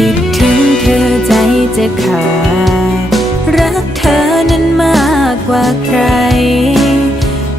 คิดถึงเธอใจจะขาด รักเธอนั้นมากกว่าใคร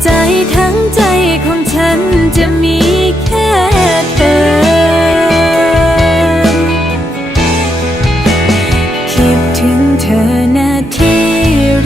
ใจทั้งใจของฉันจะมีแค่เธอ คิดถึงเธอนาที่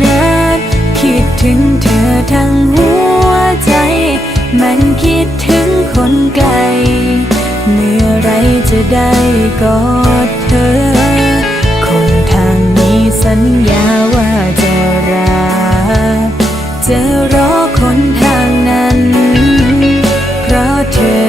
รัก คิดถึงเธอทั้งหัวใจ มันคิดถึงคนไกล เมื่อไรจะได้กอด ธอ คงทางนี้สัญญาว่าจะรักจะรอคนทางนั้น เพราะเธอ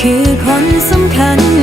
คือคนสำคัญ